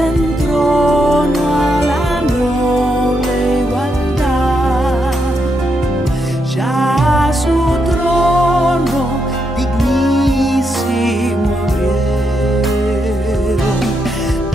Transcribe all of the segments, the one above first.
den trono a la noble igualdad. Ya su trono dignísimo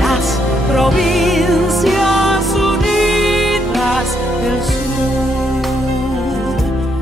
las provincias unidas del sur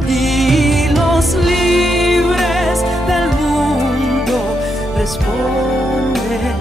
y los libres del mundo responden.